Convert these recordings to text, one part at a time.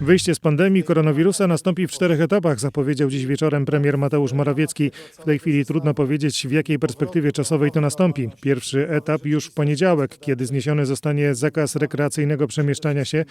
Wyjście z pandemii koronawirusa nastąpi w czterech etapach, zapowiedział dziś wieczorem premier Mateusz Morawiecki. W tej chwili trudno powiedzieć, w jakiej perspektywie czasowej to nastąpi. Pierwszy etap już w poniedziałek, kiedy zniesiony zostanie zakaz rekreacyjnego przemieszczania się.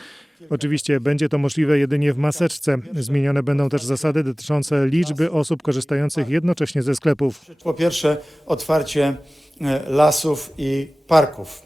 Oczywiście będzie to możliwe jedynie w maseczce. Zmienione będą też zasady dotyczące liczby osób korzystających jednocześnie ze sklepów. Po pierwsze, otwarcie e, lasów i parków.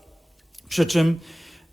Przy czym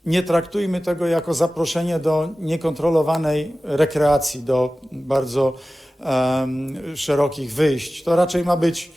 nie traktujmy tego jako zaproszenie do niekontrolowanej rekreacji, do bardzo em, szerokich wyjść. To raczej ma być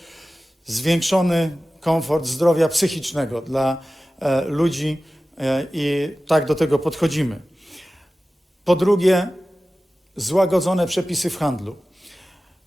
zwiększony komfort zdrowia psychicznego dla e, ludzi e, i tak do tego podchodzimy. Po drugie, złagodzone przepisy w handlu.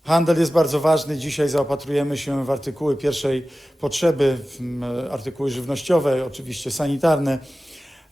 Handel jest bardzo ważny. Dzisiaj zaopatrujemy się w artykuły pierwszej potrzeby, w artykuły żywnościowe, oczywiście sanitarne.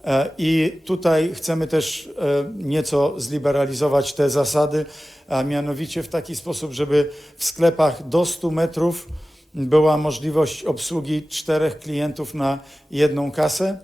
E, I tutaj chcemy też e, nieco zliberalizować te zasady, a mianowicie w taki sposób, żeby w sklepach do 100 metrów była możliwość obsługi czterech klientów na jedną kasę,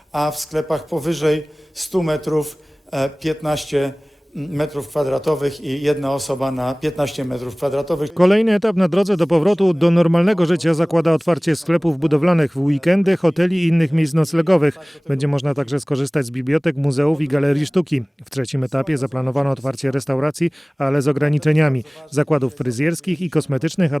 a w sklepach powyżej 100 metrów e, 15 metrów kwadratowych i jedna osoba na 15 metrów kwadratowych. Kolejny etap na drodze do powrotu do normalnego życia zakłada otwarcie sklepów budowlanych w weekendy, hoteli i innych miejsc noclegowych. Będzie można także skorzystać z bibliotek, muzeów i galerii sztuki. W trzecim etapie zaplanowano otwarcie restauracji, ale z ograniczeniami, zakładów fryzjerskich i kosmetycznych, a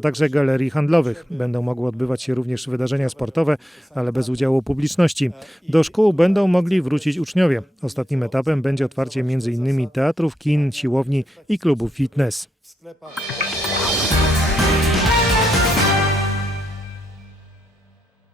także galerii handlowych. Będą mogły odbywać się również wydarzenia sportowe, ale bez udziału publiczności. Do szkół będą mogli wrócić uczniowie. Ostatnim etapem będzie otwarcie m.in. teatrów, kin, siłowni i klubów fitness.